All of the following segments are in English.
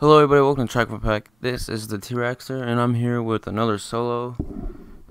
Hello everybody, welcome to Track From Pact. This is the T-Rexer, and I'm here with another solo.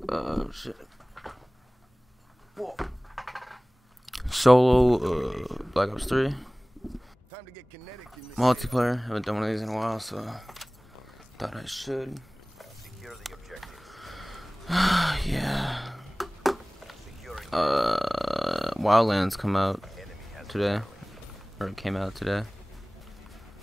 Uh, shit. Solo, uh, Black Ops 3. Multiplayer. Haven't done one of these in a while, so thought I should. yeah. Uh, Wildlands come out today, or came out today.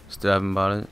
Still haven't bought it.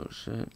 Oh shit.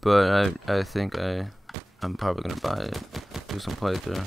But I I think I I'm probably gonna buy it. Do some playthrough.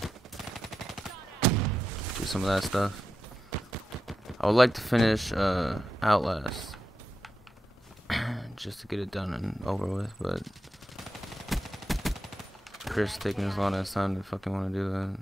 Do some of that stuff. I would like to finish uh Outlast. just to get it done and over with, but Chris taking as long as time to fucking wanna do that.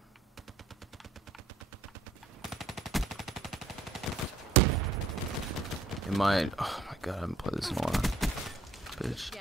It might oh my god, I haven't played this in a while bitch.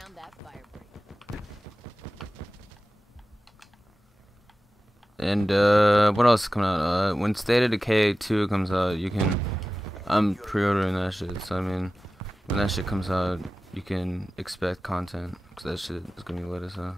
And uh, what else is coming out? Uh, when State of Decay 2 comes out, you can. I'm pre-ordering that shit. So I mean, when that shit comes out, you can expect content because that shit is gonna be lit as hell.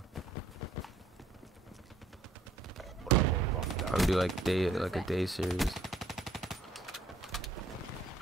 Probably do like day, like a day series.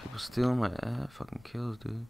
People stealing my ass, fucking kills, dude.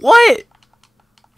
What?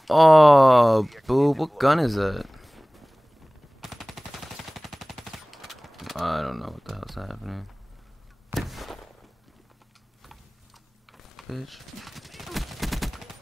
Oh, boo. What gun is that? I don't know what the hell's happening. Bitch.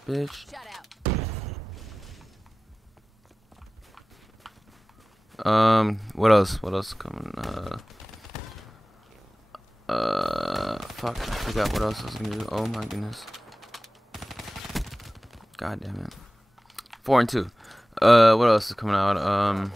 Bitch. Um, what else? What else coming? Uh, uh, fuck, I forgot what else I was gonna do. Oh my goodness. God damn it. Four and two. Uh, what else is coming out? Um,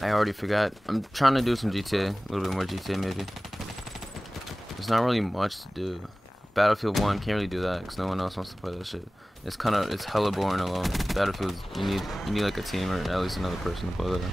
I already forgot. I'm trying to do some GTA, a little bit more GTA maybe. There's not really much to do. Battlefield 1 can't really do that because no one else wants to play that shit. It's kind of it's hella boring alone. Battlefield you need you need like a team or at least another person to play that.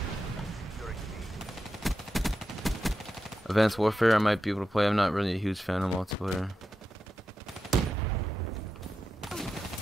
Advanced Warfare I might be able to play. I'm not really a huge fan of multiplayer.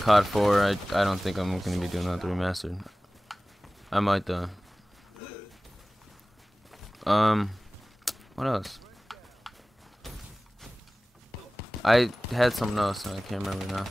COD 4, I, I don't think I'm going to be doing that remastered. I might though. Um, what else? I had something else I can't remember now.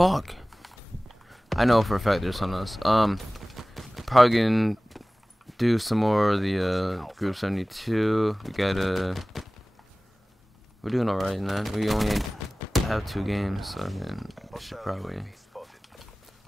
Fuck. I know for a fact there's something else. Um, probably gonna do some more of the uh, Group 72. We gotta. We're doing alright in that. We only have two games, so I mean, should probably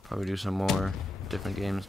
probably do some more different games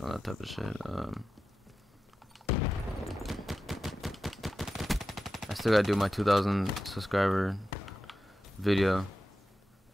on that type of shit. Um, I still gotta do my 2,000 subscriber video.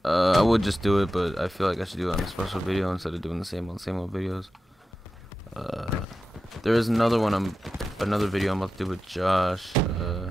Uh, I would just do it, but I feel like I should do it on a special video instead of doing the same old, same old videos. Uh, there is another one, I'm, another video I'm about to do with Josh, uh,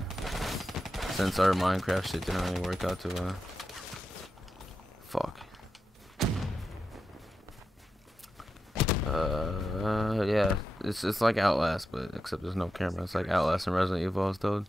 since our Minecraft shit didn't really work out too well. Fuck. Uh, yeah, it's it's like Outlast, but except there's no camera. It's like Outlast and Resident Evil though,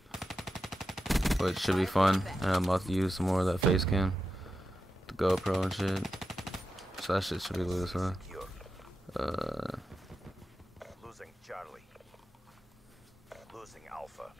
which should be fun. And I'm about to use some more of that face cam. GoPro and shit. So that shit should be loose, huh? Uh. Losing Charlie. Losing Alpha.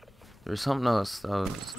There's something else that was.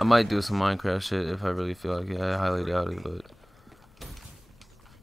I might do some Minecraft shit if I really feel like it. I highly doubt it, but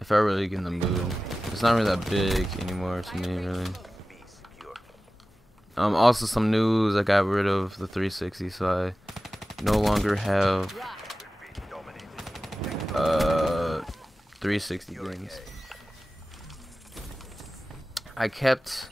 if I really get in the mood, it's not really that big anymore to me, really. Um, also some news. I got rid of the 360, so I no longer have uh, 360 games. I kept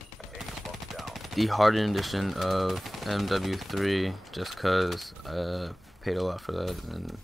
the hardened edition of MW3 just cause I paid a lot for that and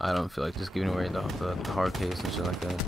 I don't feel like just giving away the, the, hard case and shit like that.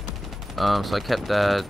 Um, so I kept that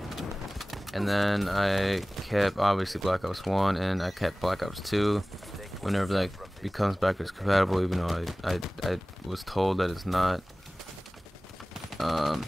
and then I kept obviously Black Ops 1 and I kept Black Ops 2 whenever that becomes backwards compatible, even though I, I, I was told that it's not. Um,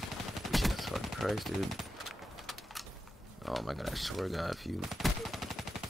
Jesus fucking Christ, dude. Oh my god, I swear to God, if you...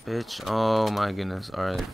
Bitch, oh my goodness, alright.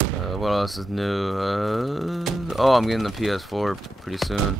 Uh, what else is new? Uh, oh, I'm getting the PS4 pretty soon.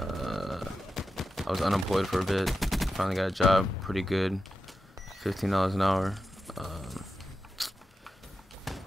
Uh, I was unemployed for a bit. Finally got a job, pretty good. $15 an hour. Um,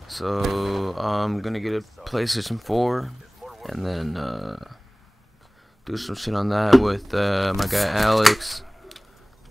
so I'm gonna get a PlayStation 4 and then uh, do some shit on that with uh, my guy Alex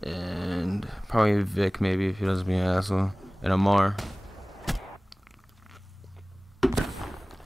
and probably Vic maybe if he doesn't be an asshole and Amar.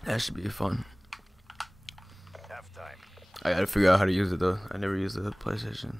That should be fun. I gotta figure out how to use it though. I never used the PlayStation.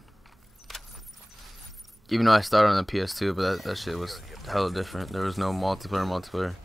Even though I started on the PS2, but that, that shit was hella different. There was no multiplayer multiplayer.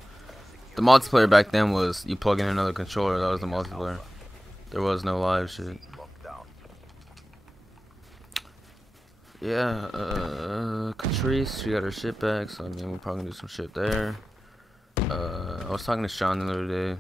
The multiplayer back then was you plug in another controller, that was the multiplayer. There was no live shit. Yeah, uh, Catrice, she got her shit back, so I mean, we're probably gonna do some shit there. Uh, I was talking to Sean the other day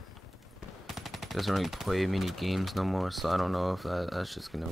doesn't really play mini games no more, so I don't know if that that's just gonna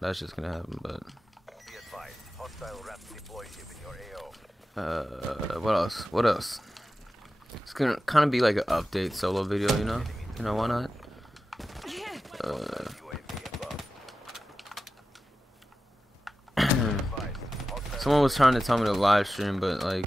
that's just gonna happen. But uh, what else? What else? It's gonna kind of be like an update solo video, you know? You know why not? Uh, someone was trying to tell me to live stream, but like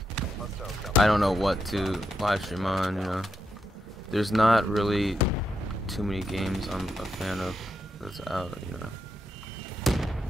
I don't know what to live stream on, you know. There's not really too many games I'm a fan of that's out, you know.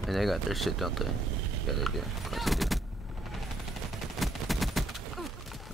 And they got their shit, don't they? Yeah, they do. Of course they do.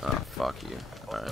Oh, fuck you. Alright.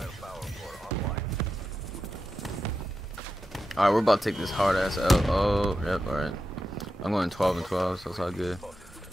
Alright, we're about to take this hard ass out. Oh, yep, alright. I'm going 12 and 12, so it's all good.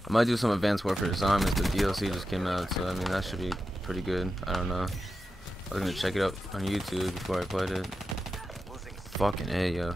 I might do some Advanced Warfare Zombies. The DLC just came out, so I mean, that should be pretty good. I don't know. I was gonna check it out on YouTube before I played it. Fucking A, yo.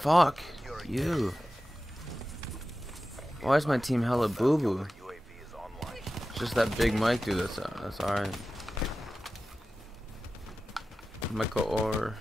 Fuck you. Why is my team hella boo boo? Just that big mic dude. That's uh, that's alright. Michael or.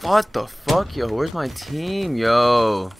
What the fuck, yo? Where's my team, yo?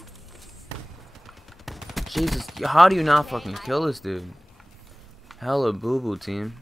Jesus, how do you not fucking kill this dude? Hella boo boo team.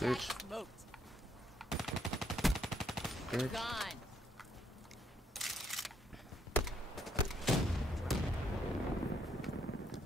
Bitch. Bitch.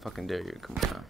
Fucking dare you, come on.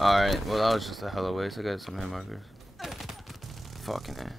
Alright, well that was just a hella waste. I got some hit markers. Fucking A.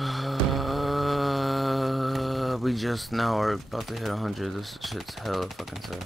Uh, we just now are about to hit 100. This shit's hella fucking sad.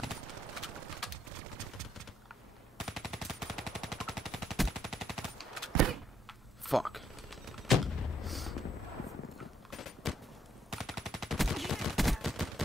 Fuck.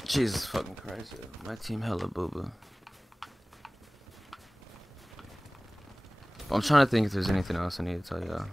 Jesus fucking Christ, my team hella boo boo. I'm trying to think if there's anything else I need to tell you.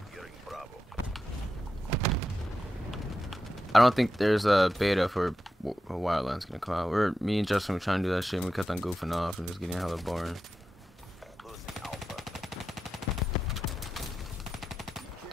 I don't think there's a beta for Wildlands gonna come out. We're me and Justin were trying to do that shit and we kept on goofing off and just getting hella boring.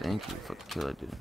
Thank you for the kill I did.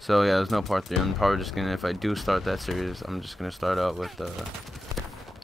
So yeah, there's no part three. I'm probably just gonna, if I do start that series, I'm just gonna start out with uh,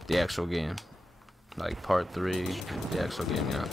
the actual game, like part three, the actual game, you know.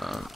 Um,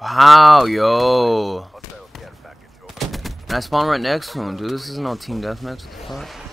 wow, yo. And I spawn right next to him, dude. This is no team deathmatch. What the fuck?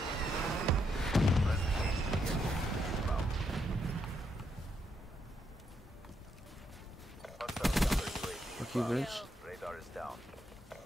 You, bitch. Radar is down.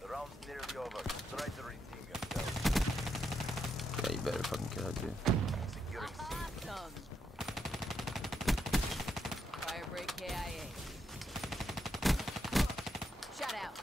The round's nearly over. Try to redeem yourself. Yeah, you better fucking kill that dude. Securing Break KIA. Shut out.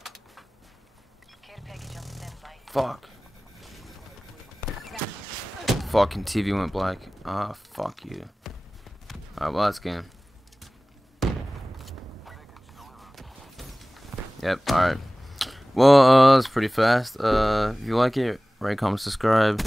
Care package on standby. Fuck. Fucking TV went black. Ah, fuck you. Alright, well, that's game. Yep, alright. Well, uh, that's pretty fast. Uh, if you like it, rate, comment, subscribe.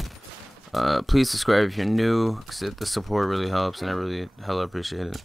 Uh, please subscribe if you're new, because the support really helps, and I really hella appreciate it.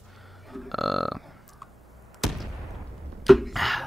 Uh,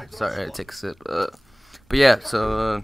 sorry, I take a sip. Uh, but yeah, so,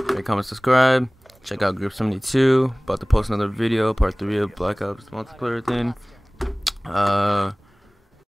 uh, rate, comment, subscribe. Check out Group 72. About to post another video, part 3 of Black Ops multiplayer thing. Uh,